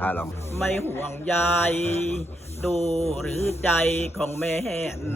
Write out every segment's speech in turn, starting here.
ข้าลองไม่ห่วงใยดูหรือใจของแม่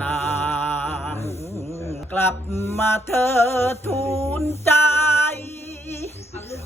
นางกลับมาเธอทูลใจ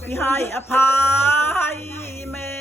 ที่ให้อภัยแม่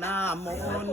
หน้ามน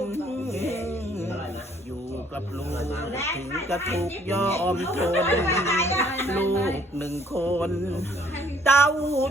อยู่กับลูกถึงกระถูกยอมทนลูกหนึ่งคน เจ้า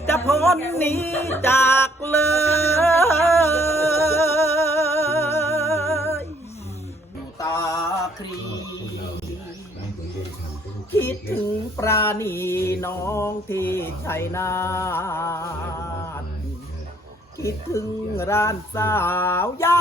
จะพ้นหนี้จากเลย ครี คิดถึงปราณีน้องที่ชัยนาทคิดถึงร้านสาวยา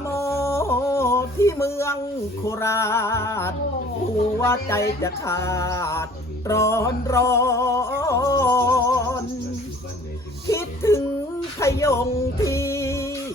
โม ที่เมืองโคราชหัวใจจะขาด ร้อนร้อนคิดถึงพยงที่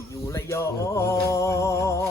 อยู่ระยอง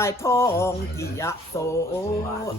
ายทองที่ยะโส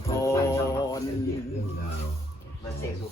ธร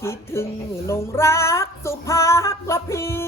คิดถึงนงรักสุภาพละพี่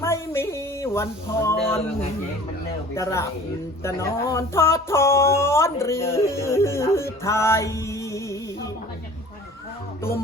ไม่มีวันพรจะหลับจะนอนทอดทอนหรือไทย ตุ้ม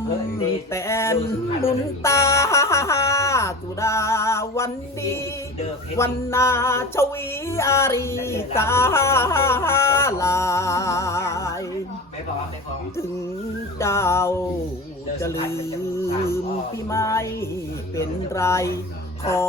แตนบุญตา สุดาวันดีวันนาชวีอารีตาลายถึงเจ้าจะลืมพี่ไม่เป็นไร ขอ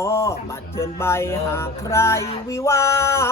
บัตรเชิญใบหากใครวิวา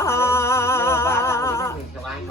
ห์